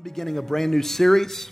I'm beginning a brand new series,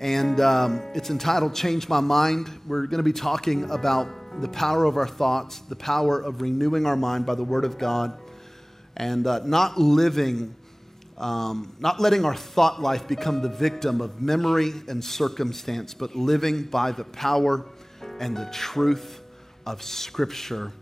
and um, it's entitled Change My Mind. We're going to be talking about the power of our thoughts, the power of renewing our mind by the Word of God, and uh, not living, um, not letting our thought life become the victim of memory and circumstance, but living by the power and the truth of Scripture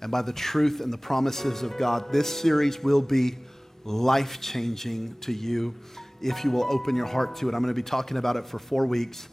and by the truth and the promises of God. This series will be life changing to you if you will open your heart to it. I'm going to be talking about it for four weeks.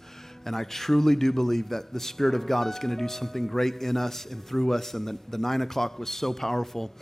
And I truly do believe that the Spirit of God is going to do something great in us and through us. And the, the nine o'clock was so powerful.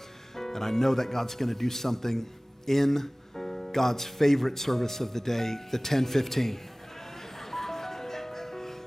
And I know that God's going to do something in God's favorite service of the day, the 1015.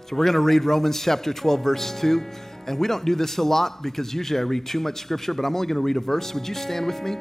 So we're going to read Romans chapter 12, verse 2. And we don't do this a lot because usually I read too much scripture, but I'm only going to read a verse. Would you stand with me?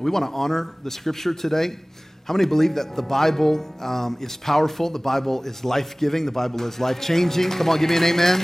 We want to honor the scripture today. How many believe that the Bible um, is powerful? The Bible is life giving. The Bible is life changing. Come on, give me an amen.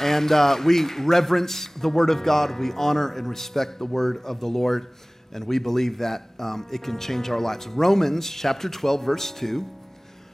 And uh, we reverence the Word of God. We honor and respect the Word of the Lord. And we believe that um, it can change our lives. Romans chapter 12, verse 2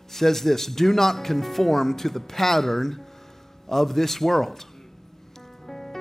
says this Do not conform to the pattern of this world,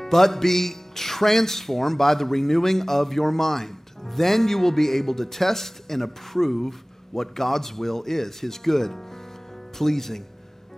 but be transformed by the renewing of your mind then you will be able to test and approve what God's will is, his good, pleasing,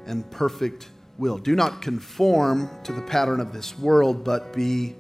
and perfect will. Do not conform to the pattern of this world, but be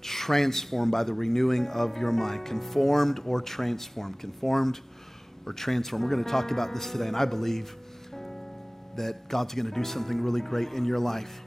transformed by the renewing of your mind. Conformed or transformed. Conformed or transformed. We're going to talk about this today, and I believe that God's going to do something really great in your life.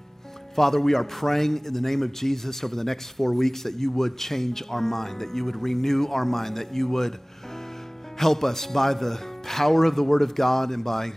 Father, we are praying in the name of Jesus over the next four weeks that you would change our mind, that you would renew our mind, that you would help us by the power of the Word of God and by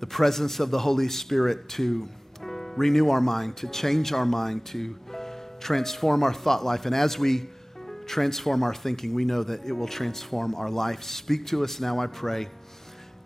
the presence of the Holy Spirit to renew our mind, to change our mind, to transform our thought life. And as we transform our thinking, we know that it will transform our life. Speak to us now, I pray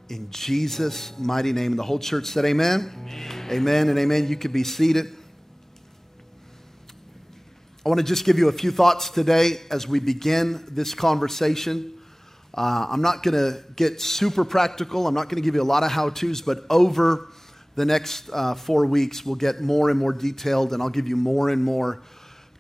in Jesus' mighty name. And the whole church said, Amen. Amen, amen and amen. You can be seated. I want to just give you a few thoughts today as we begin this conversation. Uh, I'm not going to get super practical. I'm not going to give you a lot of how to's, but over the next uh, four weeks, we'll get more and more detailed, and I'll give you more and more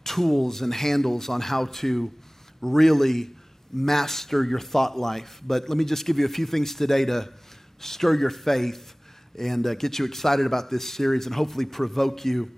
tools and handles on how to really master your thought life. But let me just give you a few things today to stir your faith and uh, get you excited about this series and hopefully provoke you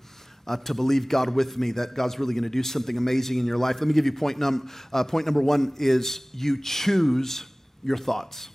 uh, to believe God with me that God's really going to do something amazing in your life. Let me give you point, num- uh, point number one is you choose your thoughts.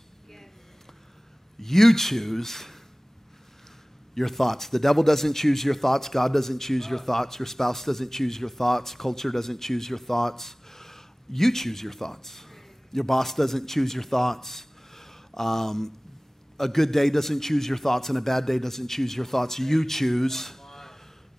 You choose your thoughts. The devil doesn't choose your thoughts. God doesn't choose your thoughts. Your spouse doesn't choose your thoughts. Culture doesn't choose your thoughts. You choose your thoughts. Your boss doesn't choose your thoughts. Um, a good day doesn't choose your thoughts, and a bad day doesn't choose your thoughts. You choose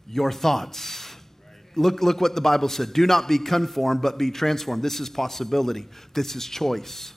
your thoughts. Look, look what the Bible said. Do not be conformed, but be transformed. This is possibility. This is choice.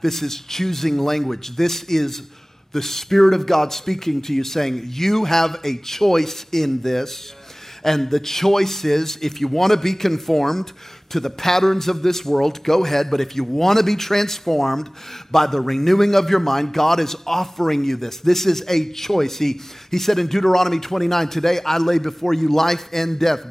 This is choosing language. This is the Spirit of God speaking to you, saying, You have a choice in this. And the choice is if you want to be conformed to the patterns of this world, go ahead. But if you want to be transformed by the renewing of your mind, God is offering you this. This is a choice. He, he said in Deuteronomy 29, Today I lay before you life and death,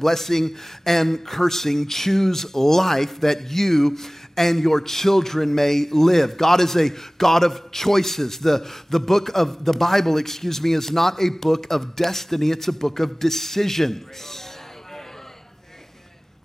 blessing and cursing. Choose life that you and your children may live. God is a God of choices. The, the book of the Bible, excuse me, is not a book of destiny, it's a book of decisions.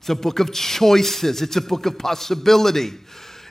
It's a book of choices, it's a book of possibility.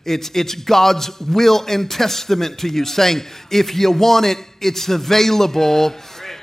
It's, it's God's will and testament to you, saying, if you want it, it's available.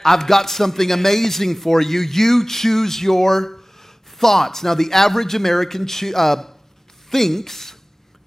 I've got something amazing for you. You choose your thoughts. Now, the average American cho- uh, thinks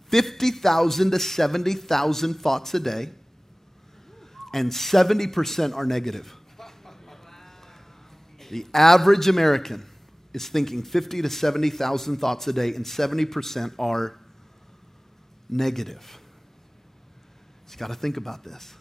50,000 to 70,000 thoughts a day, and 70% are negative. The average American is thinking 50 to 70,000 thoughts a day, and 70% are negative. You've got to think about this.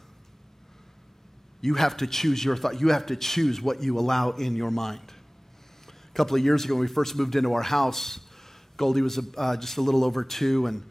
You have to choose your thought. You have to choose what you allow in your mind. A couple of years ago, when we first moved into our house, Goldie was uh, just a little over two, and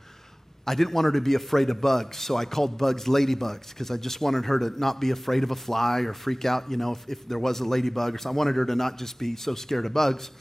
I didn't want her to be afraid of bugs, so I called bugs ladybugs because I just wanted her to not be afraid of a fly or freak out, you know, if, if there was a ladybug or something. I wanted her to not just be so scared of bugs.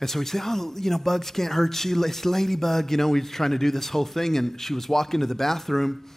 And so we'd say, oh, you know, bugs can't hurt you. It's ladybug. You know, we were trying to do this whole thing. And she was walking to the bathroom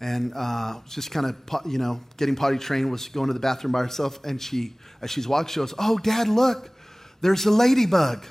and uh, just kind of, you know, getting potty trained, was going to the bathroom by herself. And she, as she's walking, she goes, oh, Dad, look, there's a ladybug.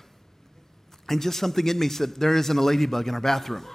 And just something in me said, there isn't a ladybug in our bathroom.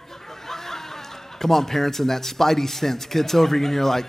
Come on, parents, in that spidey sense, kids over you, and you're like,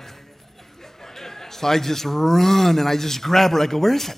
so I just run and I just grab her. I go, where is it?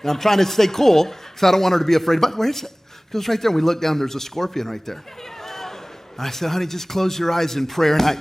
And I'm trying to stay cool because I don't want her to be afraid. But where is it? It goes right there. We look down, there's a scorpion right there. And I said, honey, just close your eyes in prayer. And I,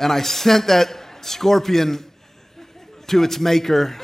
and I sent that scorpion to its maker.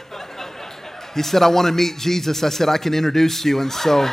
He said, I want to meet Jesus. I said, I can introduce you. And so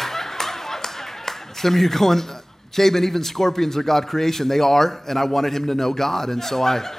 some of you going, Jabin, even scorpions are God creation. They are, and I wanted him to know God. And so I,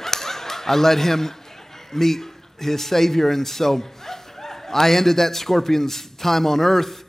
I let him meet his Savior. And so I ended that scorpion's time on earth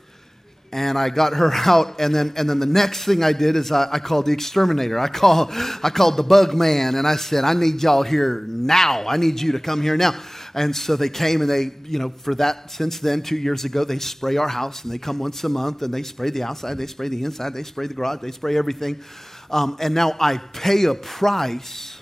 and I got her out. And then, and then the next thing I did is I, I, called the exterminator. I, call, I called the bug man and I said, I need y'all here now. I need you to come here now. And so they came and they, you know, for that, since then, two years ago, they spray our house and they come once a month and they spray the outside, they spray the inside, they spray the garage, they spray everything. Um, and now I pay a price.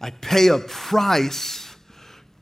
I pay a price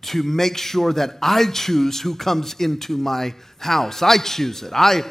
to make sure that I choose who comes into my house. I choose it. I,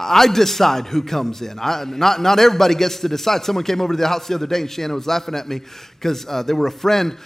I decide who comes in. I, not, not everybody gets to decide. Someone came over to the house the other day and Shannon was laughing at me because uh, they were a friend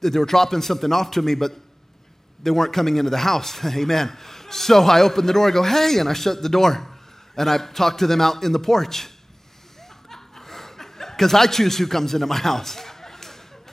they were dropping something off to me, but they weren't coming into the house. Amen. So I opened the door, I go, hey, and I shut the door. And I talk to them out in the porch. Because I choose who comes into my house.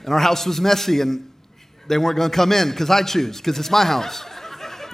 And our house was messy, and they weren't going to come in because I choose, because it's my house.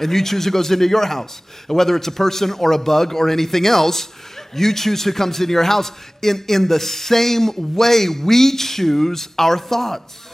And you choose who goes into your house. And whether it's a person or a bug or anything else, you choose who comes into your house. In, in the same way, we choose our thoughts.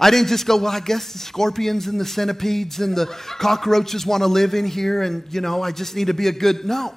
I didn't just go, well, I guess the scorpions and the centipedes and the cockroaches want to live in here and, you know, I just need to be a good. No.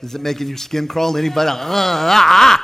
Is it making your skin crawl? Anybody? I,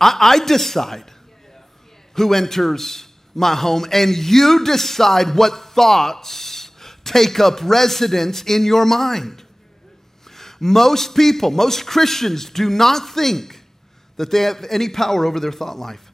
I decide who enters my home, and you decide what thoughts take up residence in your mind. Most people, most Christians do not think that they have any power over their thought life.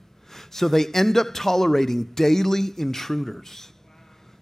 So they end up tolerating daily intruders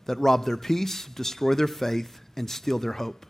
that rob their peace, destroy their faith, and steal their hope.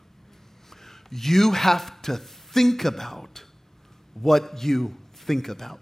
You have to think about what you think about.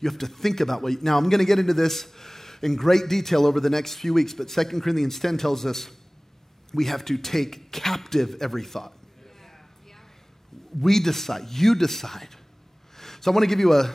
You have to think about what you, now I'm going to get into this in great detail over the next few weeks, but 2 Corinthians 10 tells us we have to take captive every thought. We decide, you decide so I want to give you a,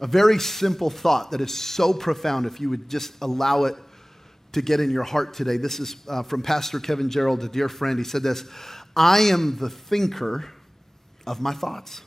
a very simple thought that is so profound if you would just allow it to get in your heart today. This is uh, from Pastor Kevin Gerald, a dear friend. He said this I am the thinker of my thoughts.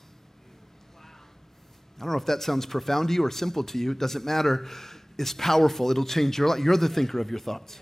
I don't know if that sounds profound to you or simple to you. It doesn't matter. It's powerful. It'll change your life. You're the thinker of your thoughts.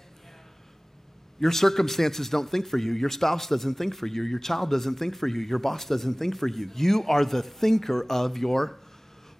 Your circumstances don't think for you. Your spouse doesn't think for you. Your child doesn't think for you. Your boss doesn't think for you. You are the thinker of your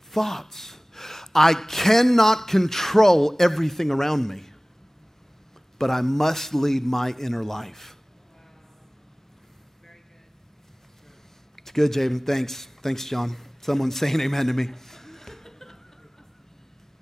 thoughts. I cannot control everything around me, but I must lead my inner life. It's good, Jaden. Thanks. Thanks, John. Someone's saying amen to me.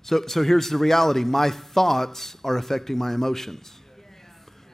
So, so here's the reality my thoughts are affecting my emotions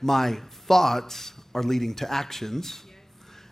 my thoughts are leading to actions,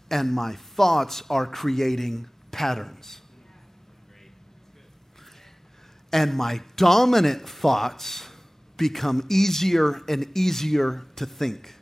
and my thoughts are creating patterns. And my dominant thoughts become easier and easier to think.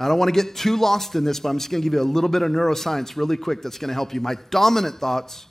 I don't want to get too lost in this, but I'm just going to give you a little bit of neuroscience really quick that's going to help you. My dominant thoughts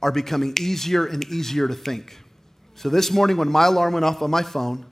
are becoming easier and easier to think. So this morning, when my alarm went off on my phone,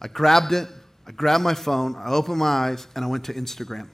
I grabbed it, I grabbed my phone, I opened my eyes, and I went to Instagram.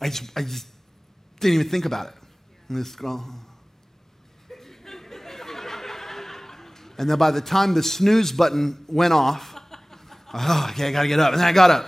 I just, I just didn't even think about it. And and then by the time the snooze button went off, oh, okay, I gotta get up. And then I got up.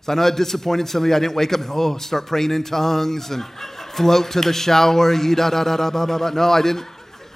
So I know I disappointed some of you. I didn't wake up and, oh, start praying in tongues and float to the shower. Da, da, da, da, ba, ba, ba. No, I didn't.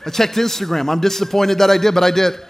I checked Instagram. I'm disappointed that I did, but I did.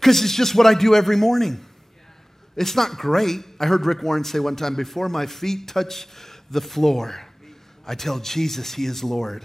Because it's just what I do every morning. It's not great. I heard Rick Warren say one time before my feet touch the floor, I tell Jesus he is Lord.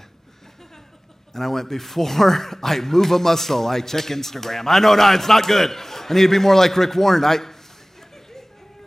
And I went, before I move a muscle, I check Instagram. I know, no, it's not good. I need to be more like Rick Warren. I,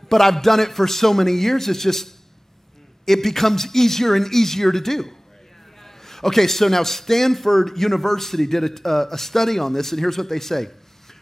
but I've done it for so many years, it's just, it becomes easier and easier to do. Okay, so now Stanford University did a, a study on this, and here's what they say.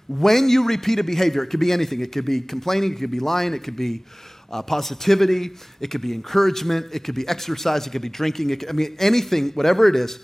When you repeat a behavior, it could be anything. It could be complaining, it could be lying, it could be uh, positivity, it could be encouragement, it could be exercise, it could be drinking, could, I mean, anything, whatever it is.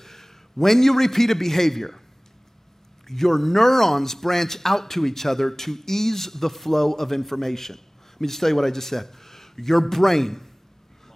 When you repeat a behavior, your neurons branch out to each other to ease the flow of information. Let me just tell you what I just said. Your brain,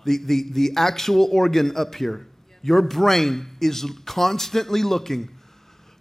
the, the, the actual organ up here, your brain is constantly looking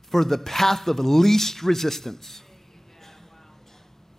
for the path of least resistance.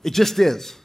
It just is.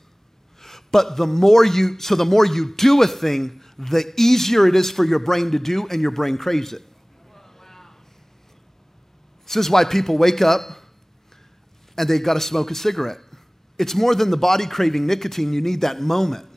But the more you, so the more you do a thing, the easier it is for your brain to do, and your brain craves it. This is why people wake up and they've got to smoke a cigarette. It's more than the body craving nicotine, you need that moment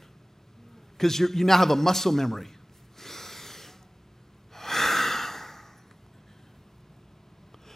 because you now have a muscle memory.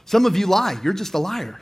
Some of you lie. You're just a liar.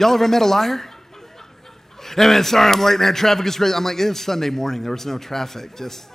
Y'all ever met a liar? Hey man, sorry I'm late, man. Traffic is crazy. I'm like, it's Sunday morning. There was no traffic. Just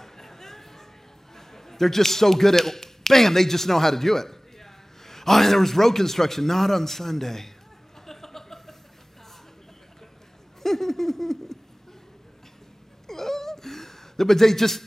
they're just so good at bam, they just know how to do it. Oh, there was road construction, not on Sunday. but they just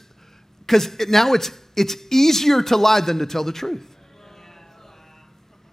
because now it's it's easier to lie than to tell the truth.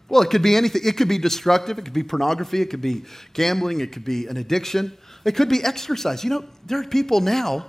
Well, it could be anything. It could be destructive. It could be pornography. It could be gambling. It could be an addiction. It could be exercise. You know, there are people now.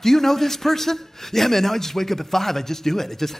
Do you know this person? Yeah, man, now I just wake up at five. I just do it. It just,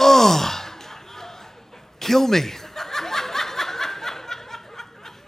oh, kill me.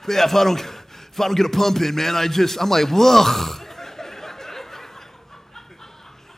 yeah, if I don't, if I don't get a pump in, man, I just, I'm like, whoa.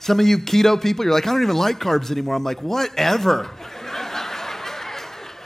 Some of you keto people, you're like, I don't even like carbs anymore. I'm like, whatever.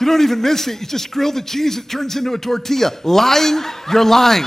You don't even miss it. You just grill the cheese, it turns into a tortilla. Lying, you're lying.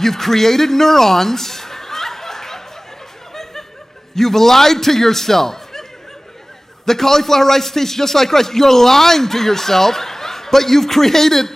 You've created neurons. You've lied to yourself. The cauliflower rice tastes just like rice. You're lying to yourself, but you've created.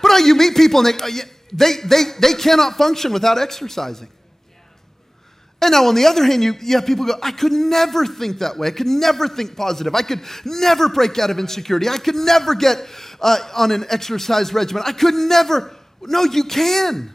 But you meet people and they, they, they, they cannot function without exercising. And now, on the other hand, you, you have people go, I could never think that way. I could never think positive. I could never break out of insecurity. I could never get uh, on an exercise regimen. I could never. No, you can.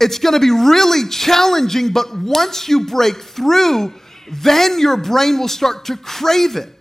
It's going to be really challenging, but once you break through, then your brain will start to crave it.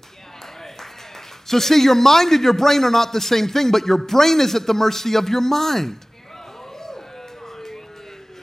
So, see, your mind and your brain are not the same thing, but your brain is at the mercy of your mind.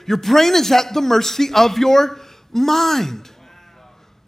Your brain is at the mercy of your mind.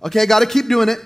Okay, I got to keep doing it.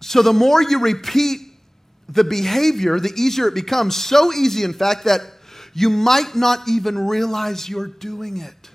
So the more you repeat the behavior, the easier it becomes. So easy, in fact, that you might not even realize you're doing it.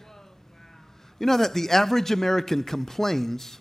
You know that the average American complains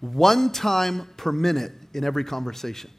one time per minute in every conversation.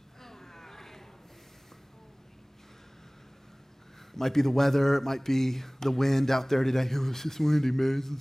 It might be the weather, it might be the wind out there today. Oh, it's just windy, man.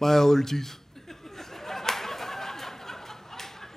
my allergies.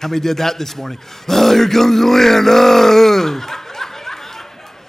How many did that this morning? Oh, here comes the wind. Oh.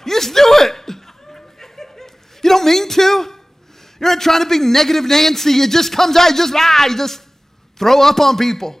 You just do it. You don't mean to. You're trying to be negative Nancy. It just comes out. You just ah, you just throw up on people.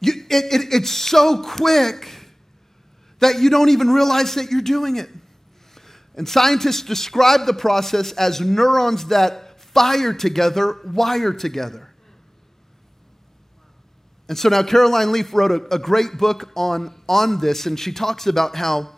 You, it, it, it's so quick that you don't even realize that you're doing it. And scientists describe the process as neurons that fire together, wire together. And so now Caroline Leaf wrote a, a, great book on, on this, and she talks about how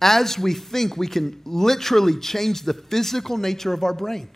as we think, we can literally change the physical nature of our brain.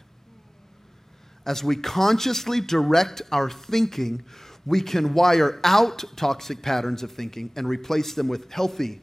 As we consciously direct our thinking, we can wire out toxic patterns of thinking and replace them with healthy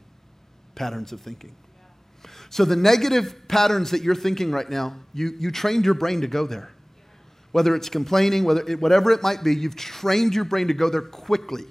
patterns of thinking. So, the negative patterns that you're thinking right now, you, you trained your brain to go there. Whether it's complaining, whether it, whatever it might be, you've trained your brain to go there quickly.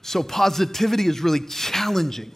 So, positivity is really challenging.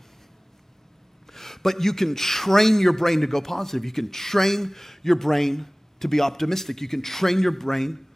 But you can train your brain to go positive. You can train your brain to be optimistic. You can train your brain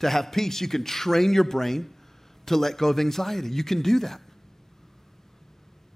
to have peace. You can train your brain to let go of anxiety. You can do that.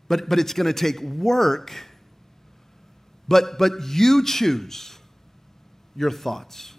But, but it's going to take work. But, but you choose your thoughts.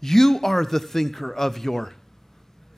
You are the thinker of your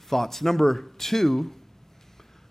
thoughts. Number two,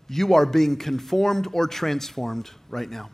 you are being conformed or transformed right now.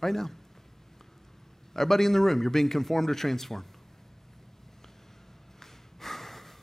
Right now. Everybody in the room, you're being conformed or transformed.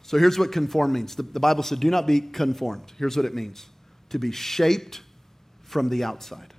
So here's what conform means. The, the, Bible said, do not be conformed. Here's what it means to be shaped from the outside.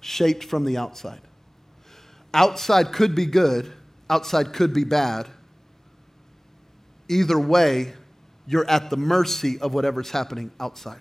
Shaped from the outside. Outside could be good, outside could be bad. Either way, you're at the mercy of whatever's happening outside.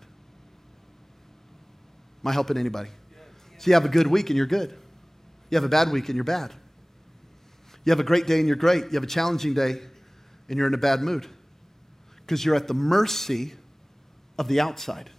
Am I helping anybody? So you have a good week and you're good. You have a bad week and you're bad. You have a great day and you're great. You have a challenging day and you're in a bad mood because you're at the mercy of the outside.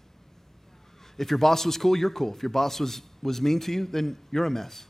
If your boss was cool, you're cool. If your boss was, was mean to you, then you're a mess.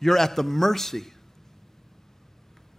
You're at the mercy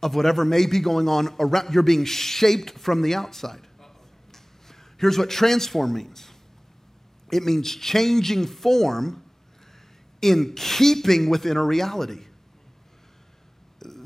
of whatever may be going on around. You're being shaped from the outside. Here's what transform means it means changing form in keeping with inner reality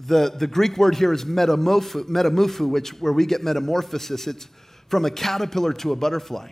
the, the Greek word here is metamorpho, which where we get metamorphosis. It's from a caterpillar to a butterfly.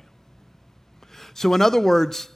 So, in other words,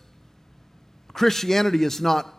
Christianity is not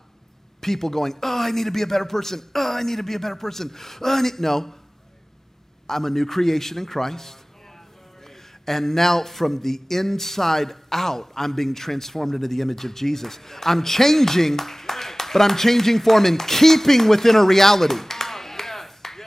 people going, "Oh, I need to be a better person. Oh, I need to be a better person." Oh, I need... No, I'm a new creation in Christ. And now, from the inside out, I'm being transformed into the image of Jesus. I'm changing, but I'm changing form in keeping with inner reality.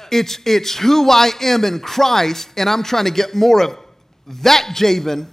It's, it's who I am in Christ, and I'm trying to get more of that Jabin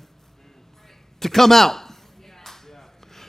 to come out.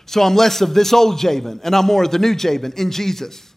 So I'm less of this old Jabin, and I'm more of the new Jabin in Jesus.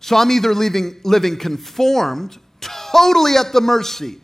So I'm either living, living conformed, totally at the mercy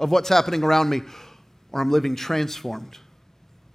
of what's happening around me, or I'm living transformed,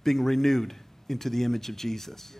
being renewed into the image of Jesus.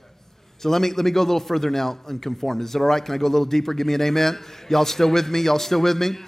So let me, let me go a little further now and conform. Is it all right? Can I go a little deeper? Give me an amen. Y'all still with me? Y'all still with me?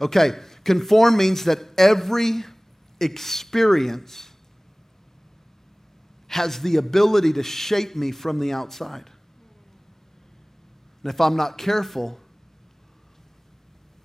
Okay. Conform means that every experience has the ability to shape me from the outside. And if I'm not careful,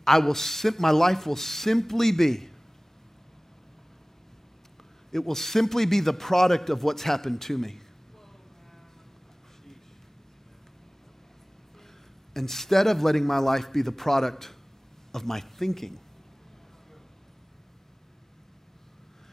I will sim- my life will simply be it will simply be the product of what's happened to me. Instead of letting my life be the product of my thinking.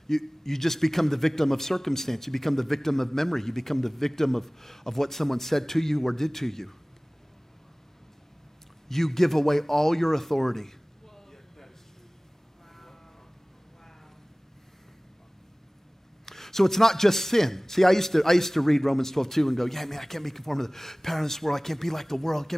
You, you just become the victim of circumstance. You become the victim of memory. You become the victim of, of what someone said to you or did to you. You give away all your authority. So it's not just sin. See, I used to, I used to read Romans 12, 2 and go, yeah, man, I can't be conformed to the pattern of this world. I can't be like the world.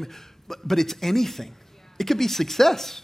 But, but it's anything. It could be success.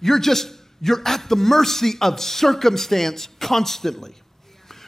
You're just, you're at the mercy of circumstance constantly.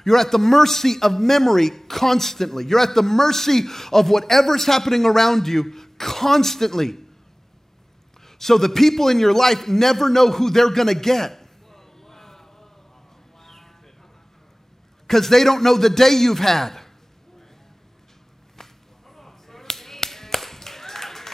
You're at the mercy of memory constantly. You're at the mercy of whatever's happening around you constantly. So the people in your life never know who they're going to get. Because they don't know the day you've had.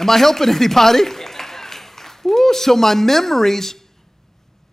Am I helping anybody? Ooh, so my memories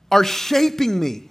are shaping me.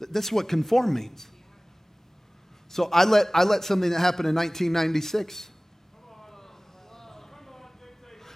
That's what conform means. So I let, I let something that happened in 1996.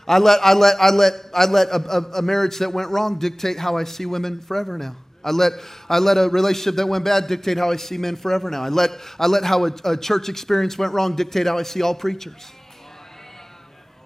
I let, I let, I let, I let a, a, a marriage that went wrong dictate how I see women forever now. I let, I let a relationship that went bad dictate how I see men forever now. I let, I let how a, a church experience went wrong dictate how I see all preachers.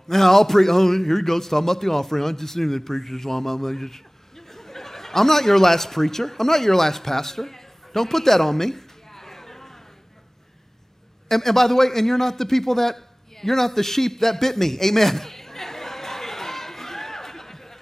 Now I'll preach. Oh, here he goes talking about the offering. I just knew the preachers. Well, I'm, just... I'm not your last preacher. I'm not your last pastor. Don't put that on me. And, and by the way, and you're not the people that, you're not the sheep that bit me. Amen.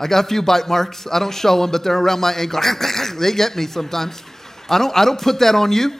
I got a few bite marks. I don't show them, but they're around my ankle. they get me sometimes. I don't, I don't put that on you.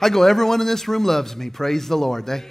I go, everyone in this room loves me. Praise the Lord. They,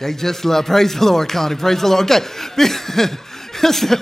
they just love, praise the Lord, Connie. Praise the Lord. Okay.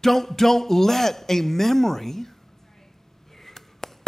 don't, don't let a memory.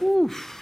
Oof.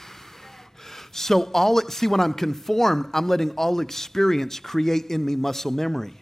So all see when I'm conformed, I'm letting all experience create in me muscle memory.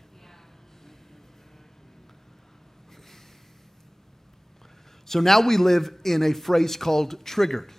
So now we live in a phrase called triggered.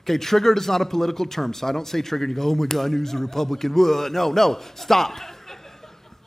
Okay, triggered is not a political term, so I don't say triggered. You go, oh my God, who's a Republican. Whoa. No, no, stop.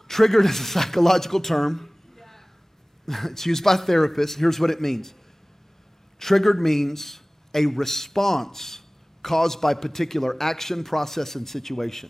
triggered is a psychological term. It's used by therapists. Here's what it means triggered means a response caused by particular action, process, and situation.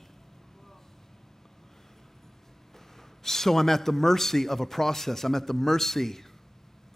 So I'm at the mercy of a process. I'm at the mercy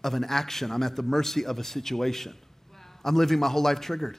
of an action. I'm at the mercy of a situation. Wow. I'm living my whole life triggered.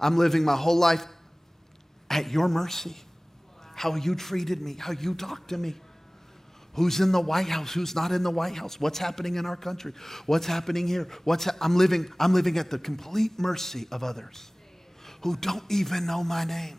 I'm living my whole life at your mercy. Wow. How you treated me, how you talked to me. Who's in the White House? Who's not in the White House? What's happening in our country? What's happening here? What's ha- I'm living I'm living at the complete mercy of others who don't even know my name.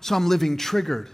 So I'm living triggered.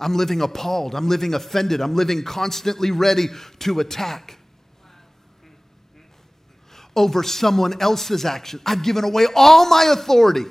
I'm living appalled. I'm living offended. I'm living constantly ready to attack over someone else's action. I've given away all my authority.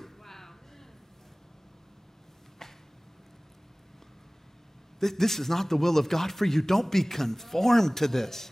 This is not the will of God for you. Don't be conformed to this.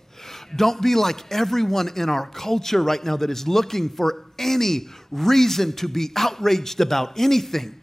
Don't be like everyone in our culture right now that is looking for any reason to be outraged about anything.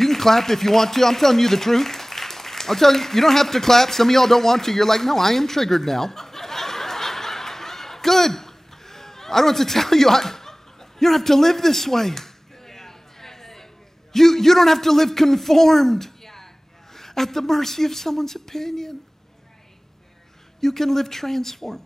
You can clap if you want to. I'm telling you the truth. I'll tell you, you don't have to clap. Some of y'all don't want to. You're like, no, I am triggered now. Good. I don't have to tell you, I, you don't have to live this way. You, you don't have to live conformed at the mercy of someone's opinion. You can live transformed.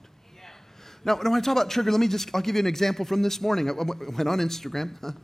Now, when I talk about trigger, let me just, I'll give you an example from this morning. I went on Instagram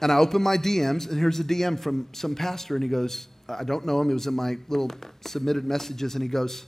and I open my DMs, and here's a DM from some pastor, and he goes, I don't know him, it was in my little submitted messages, and he goes,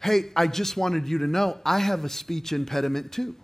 Hey, I just wanted you to know I have a speech impediment too.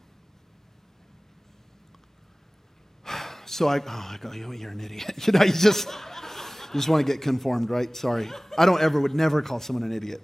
So I, oh, I go, you're an idiot. You know, you just, you just want to get conformed, right? Sorry. I don't ever, would never call someone an idiot.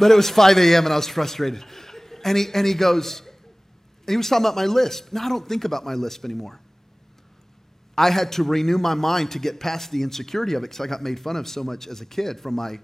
But it was 5 a.m. and I was frustrated. And he, and he goes, he was talking about my lisp. Now, I don't think about my lisp anymore. I had to renew my mind to get past the insecurity of it because I got made fun of so much as a kid from my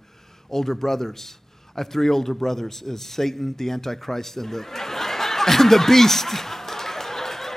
older brothers. I have three older brothers: is Satan, the Antichrist, and the and the beast,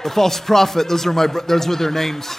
the false prophet. Those are my those were their names.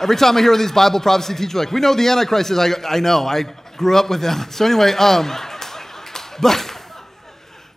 Every time I hear these Bible prophecy teachers, like we know the Antichrist is. I, I know. I grew up with them. So anyway, um, but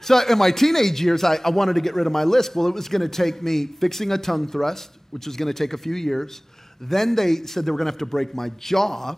so in my teenage years, I, I wanted to get rid of my lisp. Well, it was going to take me fixing a tongue thrust, which was going to take a few years. Then they said they were going to have to break my jaw.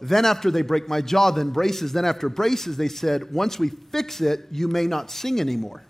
Then after they break my jaw, then braces. Then after braces, they said, once we fix it, you may not sing anymore.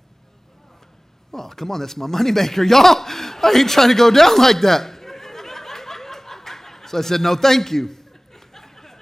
Well, come on, that's my moneymaker, y'all. I ain't trying to go down like that. So I said, no, thank you.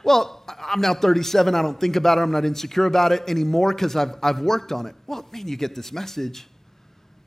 Well, I'm now 37. I don't think about it. I'm not insecure about it anymore because I've, I've worked on it. Well, man, you get this message.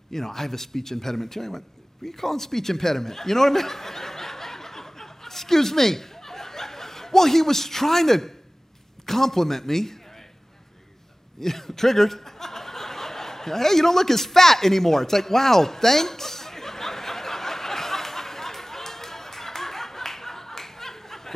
You know, I have a speech impediment too. I went, what are you calling speech impediment? You know what I mean? Excuse me. Well, he was trying to compliment me. Triggered. Hey, you don't look as fat anymore. It's like, wow, thanks.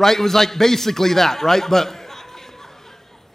right? It was like basically that, right? But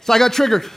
so I got triggered.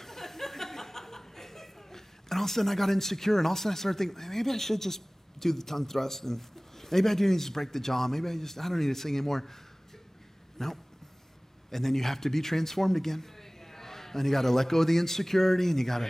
And all of a sudden I got insecure, and all of a sudden I started thinking, maybe I should just do the tongue thrust, and maybe I do need to break the jaw. Maybe I just, I don't need to sing anymore. No. And then you have to be transformed again. And you got to let go of the insecurity, and you got to.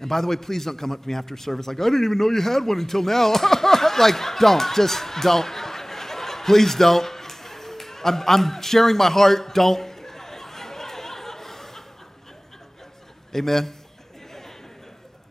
And by the way, please don't come up to me after service like, I didn't even know you had one until now. like, don't. Just don't. Please don't. I'm, I'm sharing my heart. Don't. Amen.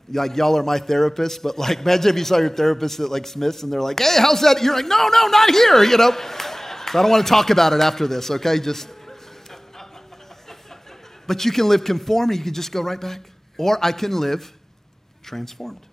like y'all are my therapist, but like imagine if you saw your therapist at like Smith's and they're like, hey, how's that? You're like, no, no, not here, you know. So I don't want to talk about it after this, okay? Just but you can live conformed you can just go right back. Or I can live transformed.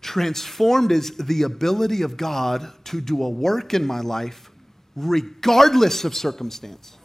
Transformed is the ability of God to do a work in my life regardless of circumstance.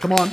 Come on.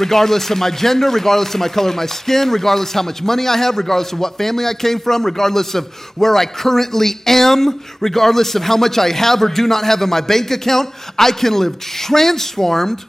Regardless of my gender, regardless of my color of my skin, regardless how much money I have, regardless of what family I came from, regardless of where I currently am, regardless of how much I have or do not have in my bank account, I can live transformed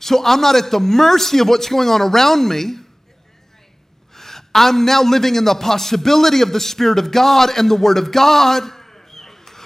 so I'm not at the mercy of what's going on around me. I'm now living in the possibility of the Spirit of God and the Word of God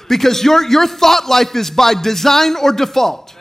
because your, your thought life is by design or default.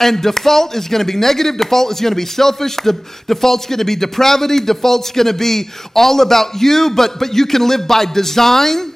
And default is going to be negative. Default is going to be selfish. De- default's going to be depravity. Default's going to be all about you, but, but you can live by design.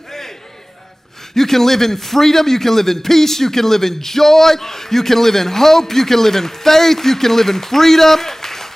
You can live in freedom. You can live in peace. You can live in joy. You can live in hope. You can live in faith. You can live in freedom.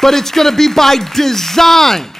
But it's going to be by design.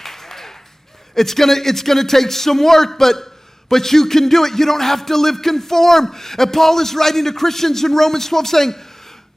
It's going to, it's going to take some work, but, but you can do it. You don't have to live conformed. And Paul is writing to Christians in Romans 12 saying,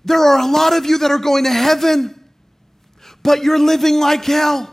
There are a lot of you that are going to heaven, but you're living like hell.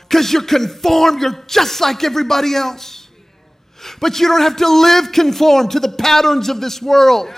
Because you're conformed. You're just like everybody else. But you don't have to live conformed to the patterns of this world.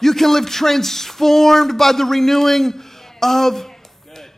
You can live transformed by the renewing of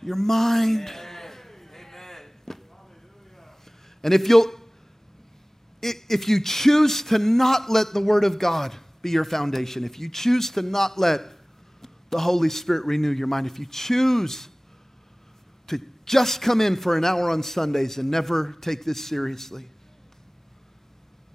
your mind. And if you'll if you choose to not let the word of God be your foundation, if you choose to not let the Holy Spirit renew your mind, if you choose to just come in for an hour on Sundays and never take this seriously,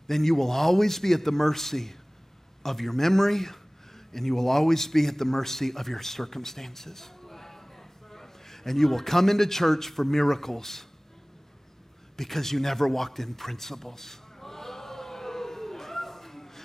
then you will always be at the mercy of your memory and you will always be at the mercy of your circumstances. And you will come into church for miracles because you never walked in principles.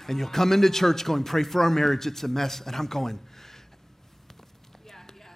And you'll come into church going, Pray for our marriage, it's a mess. And I'm going,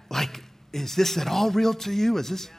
Like, is this at all real to you? Is this?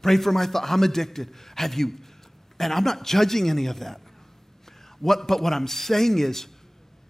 Pray for my thought. I'm addicted. Have you and I'm not judging any of that. What, but what I'm saying is,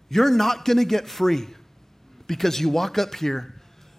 you're not going to get free because you walk up here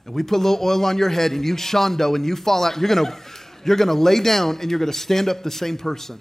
and we put a little oil on your head and you shondo and you fall out. You're going to, you're going to lay down and you're going to stand up the same person.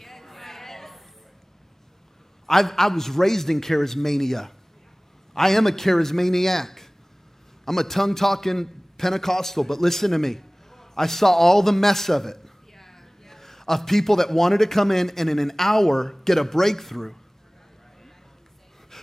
I I was raised in charismania. I am a charismaniac. I'm a tongue talking Pentecostal, but listen to me. I saw all the mess of it of people that wanted to come in and in an hour get a breakthrough.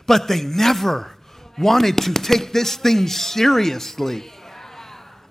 But they never wanted to take this thing seriously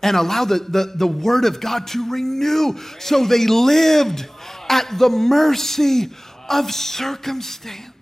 and allow the, the, the Word of God to renew. So they lived at the mercy of circumstance.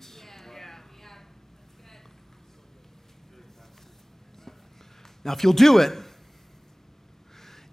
Now, if you'll do it,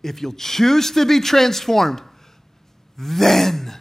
if you'll choose to be transformed, then.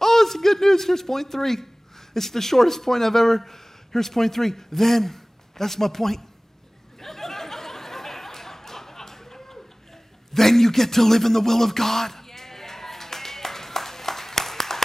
Oh, it's good news. Here's point three. It's the shortest point I've ever. Here's point three. Then. That's my point. then you get to live in the will of God.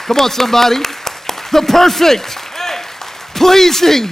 Come on, somebody. The perfect, pleasing,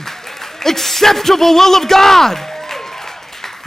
acceptable will of God.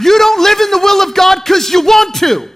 You don't live in the will of God because you want to.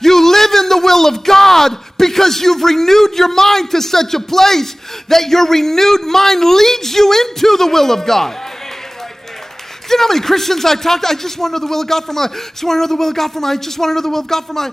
You live in the will of God because you've renewed your mind to such a place that your renewed mind leads you into the will of God. Do you know how many Christians I talk to? I just want to know the will of God for my I just want to know the will of God for my I just want to know the will of God for my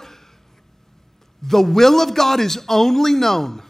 The will of God is only known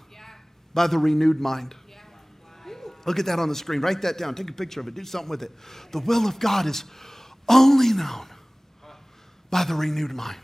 by the renewed mind. Look at that on the screen. Write that down. Take a picture of it. Do something with it. The will of God is only known by the renewed mind.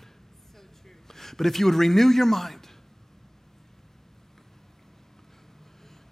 But if you would renew your mind,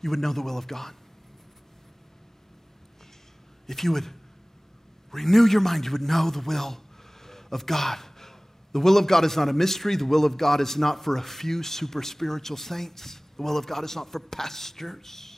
you would know the will of God. If you would renew your mind, you would know the will of God. The will of God is not a mystery. The will of God is not for a few super spiritual saints. The will of God is not for pastors.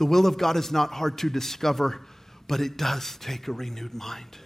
The will of God is not hard to discover, but it does take a renewed mind.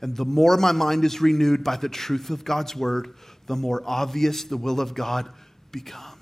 And the more my mind is renewed by the truth of God's word, the more obvious the will of God becomes.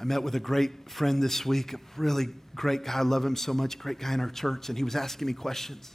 I met with a great friend this week, a really great guy. I love him so much, great guy in our church, and he was asking me questions.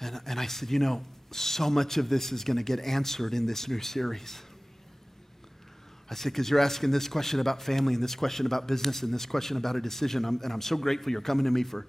And, and I said, You know, so much of this is going to get answered in this new series. I said, because you're asking this question about family and this question about business and this question about a decision. I'm, and I'm so grateful you're coming to me for,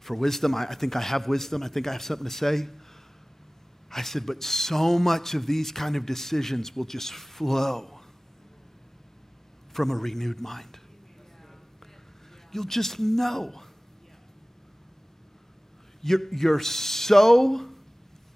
for wisdom. I, I think I have wisdom. I think I have something to say. I said, but so much of these kind of decisions will just flow from a renewed mind. You'll just know. You're, you're so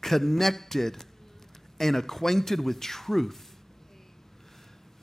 connected and acquainted with truth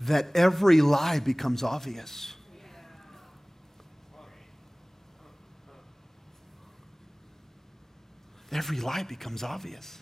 that every lie becomes obvious. Every lie becomes obvious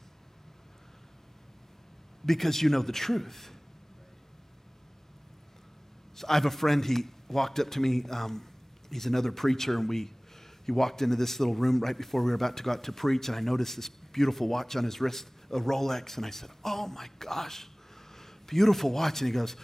because you know the truth. So I have a friend, he walked up to me. Um, he's another preacher, and we, he walked into this little room right before we were about to go out to preach, and I noticed this beautiful watch on his wrist, a Rolex, and I said, Oh my gosh, beautiful watch. And he goes,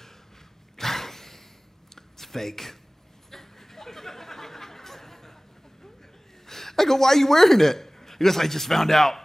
It's fake. I go, Why are you wearing it? He goes, I just found out.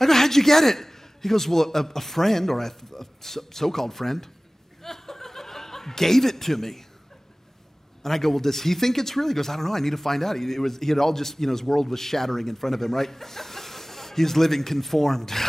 I go, How'd you get it? He goes, Well, a, a friend, or a, a so called friend, gave it to me. And I go, Well, does he think it's real? He goes, I don't know. I need to find out. He, was, he had all just, you know, his world was shattering in front of him, right? He was living conformed.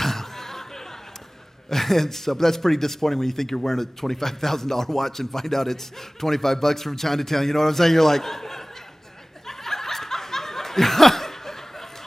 and so, but that's pretty disappointing when you think you're wearing a $25,000 watch and find out it's 25 bucks from Chinatown. You know what I'm saying? You're like,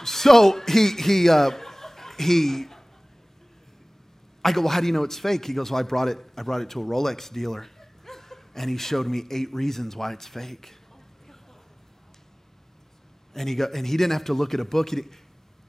so he, he, uh, he, I go, well, how do you know it's fake? He goes, well, I brought it, I brought it to a Rolex dealer and he showed me eight reasons why it's fake. And he, go, and he didn't have to look at a book.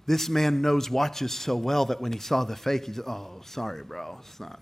This man knows watches so well that when he saw the fake, he's, oh, sorry, bro, it's not.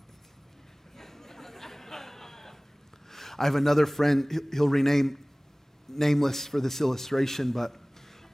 I have another friend, he'll rename nameless for this illustration, but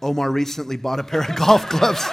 Omar recently bought a pair of golf clubs.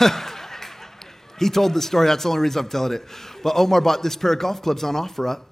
he told the story, that's the only reason I'm telling it. But Omar bought this pair of golf clubs on OfferUp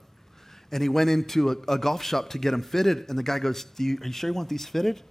and he went into a, a, golf shop to get them fitted. And the guy goes, you, Are you sure you want these fitted?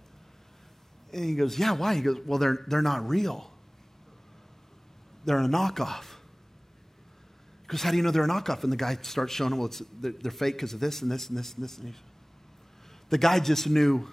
And he goes, Yeah, why? He goes, Well, they're, they're not real. They're a knockoff. Goes, How do you know they're a knockoff? And the guy starts showing him, Well, they're, they're, fake because of this and this and this and this. And the guy just knew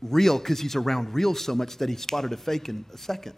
real because he's around real so much that he spotted a fake in a second.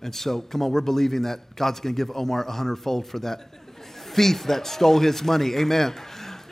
And so, come on, we're believing that God's going to give Omar a hundredfold for that thief that stole his money. Amen.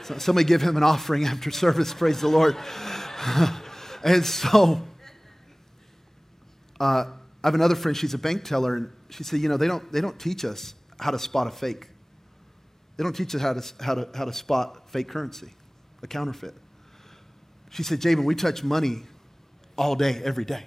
So somebody give him an offering after service. Praise the Lord. and so uh, I have another friend. She's a bank teller, and she said, "You know, they don't they don't teach us how to spot a fake. They don't teach us how to how to how to spot fake currency, a counterfeit." She said, "Jabin, we touch money all day, every day.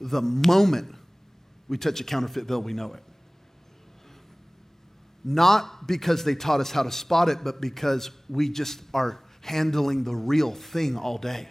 The moment we touch a counterfeit bill, we know it." not because they taught us how to spot it, but because we just are handling the real thing all day.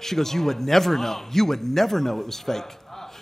She goes, You would never know. You would never know it was fake.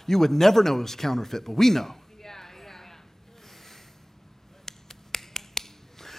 You would never know it was counterfeit, but we know.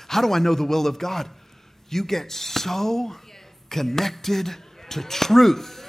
How do I know the will of God? You get so connected to truth.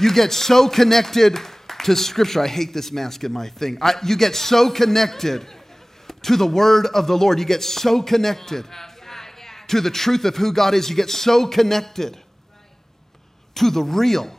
You get so connected to Scripture. I hate this mask in my thing. I, you get so connected to the word of the Lord. You get so connected to the truth of who God is. You get so connected to the real.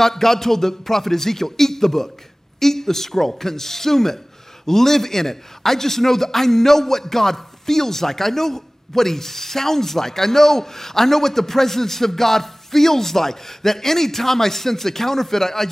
God, God told the prophet Ezekiel, eat the book, eat the scroll, consume it, live in it. I just know that I know what God feels like. I know what he sounds like. I know, I know what the presence of God feels like. That anytime I sense a counterfeit, I, I,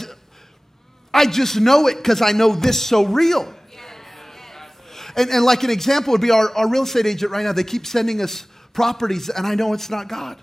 I just know it because I know this so real. And, and like an example would be our, our real estate agent right now. They keep sending us properties, and I know it's not God.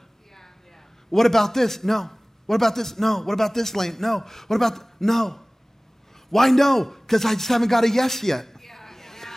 What about this? No. What about this? No. What about this lane? No. What about, th- no. Why no? Because I just haven't got a yes yet.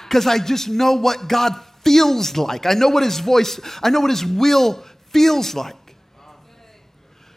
Because I just know what God feels like. I know what his voice, I know what his will feels like.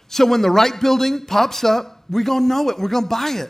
So when the right building pops up, we're going to know it. We're going to buy it.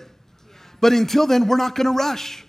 But until then, we're not going to rush.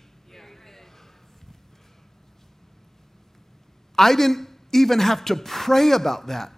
I didn't even have to pray about that.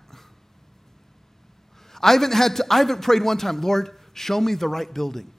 I haven't had to, I haven't prayed one time, Lord, show me the right building.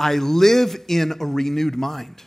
I live in a renewed mind.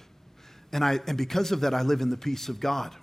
And, I, and because of that, I live in the peace of God.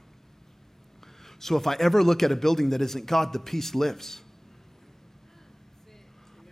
So if I ever look at a building that isn't God, the peace lives.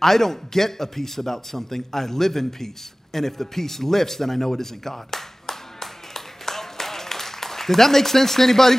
I don't get a peace about something, I live in peace. And if the peace lifts, then I know it isn't God. Did that make sense to anybody?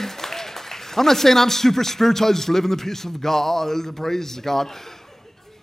I'm not saying I'm super spiritual, I just live in the peace of God, praise God.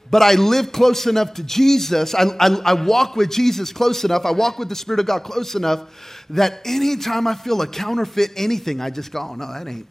But I live close enough to Jesus. I, I, I, walk with Jesus close enough. I walk with the Spirit of God close enough that anytime I feel a counterfeit anything, I just go, oh, no, that ain't.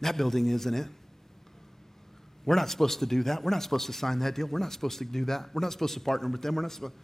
That building isn't it. We're not supposed to do that. We're not supposed to sign that deal. We're not supposed to do that. We're not supposed to partner with them. We're not supposed.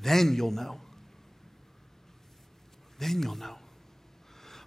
Then you'll know. Then you'll know.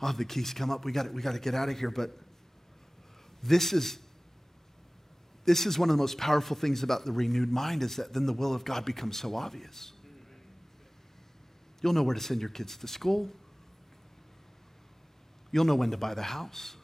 Oh, the keys come up. We got we got to get out of here. But this is this is one of the most powerful things about the renewed mind is that then the will of God becomes so obvious. You'll know where to send your kids to school. You'll know when to buy the house.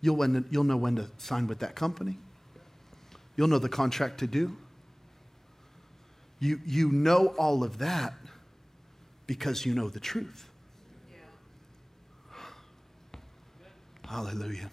You'll, when, you'll know when to sign with that company. You'll know the contract to do. You, you know all of that because you know the truth. Hallelujah.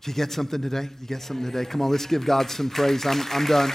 Did you get something today? You get something today? Come on, let's give God some praise. I'm, I'm done.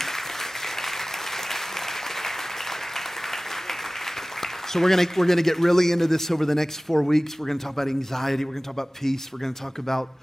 So we're going we're gonna get really into this over the next four weeks. We're going to talk about anxiety. We're going to talk about peace. We're going to talk about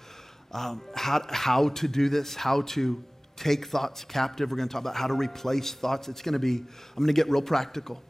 um, how, how to do this, how to take thoughts captive. We're going to talk about how to replace thoughts. It's going to be, I'm going to get real practical.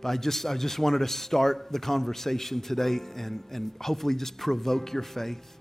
But I just, I just wanted to start the conversation today and, and hopefully just provoke your faith.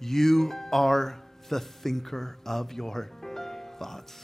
You are the thinker of your thoughts.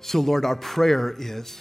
So, Lord, our prayer is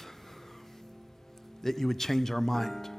that you would change our mind,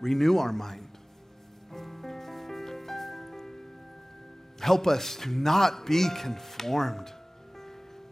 renew our mind. Help us to not be conformed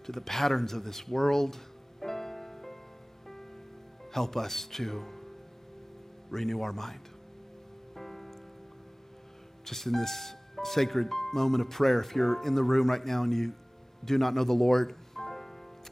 to the patterns of this world help us to renew our mind. Just in this sacred moment of prayer, if you're in the room right now and you do not know the Lord,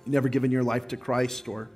you've never given your life to Christ, or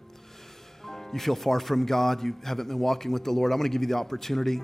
you feel far from God, you haven't been walking with the Lord, I want to give you the opportunity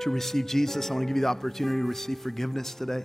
to receive Jesus. I want to give you the opportunity to receive forgiveness today.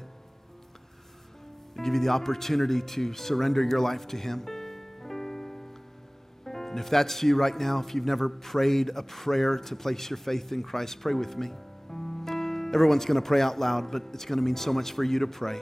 I give you the opportunity to surrender your life to Him. And if that's you right now, if you've never prayed a prayer to place your faith in Christ, pray with me. Everyone's going to pray out loud, but it's going to mean so much for you to pray.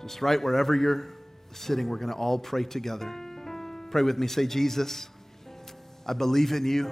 Just right wherever you're sitting, we're going to all pray together. Pray with me. Say, Jesus, I believe in you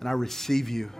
and I receive you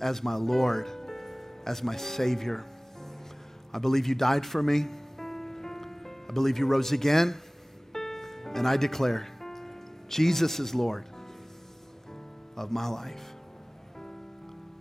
as my Lord, as my Savior. I believe you died for me. I believe you rose again. And I declare Jesus is Lord of my life.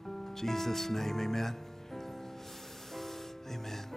In Jesus' name, amen. Amen.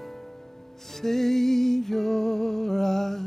Savior, I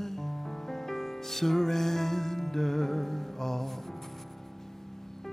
surrender all.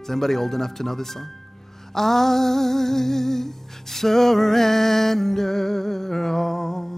Is anybody old enough to know this song? I surrender all.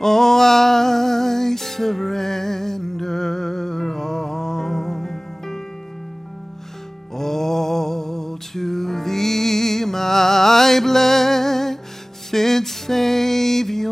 Oh, I surrender my blessed Savior,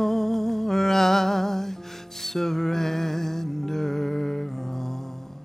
I surrender all.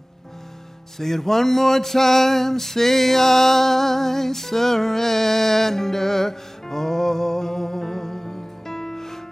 Say it one more time, say, I surrender all.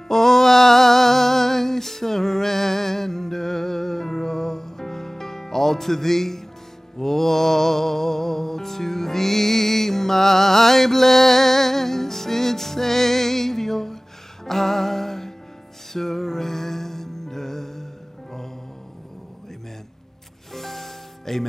Oh, I surrender all, all to thee, all to thee, my blessed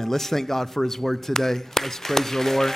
Let's thank God for his word today. Let's praise the Lord.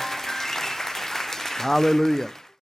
Hallelujah.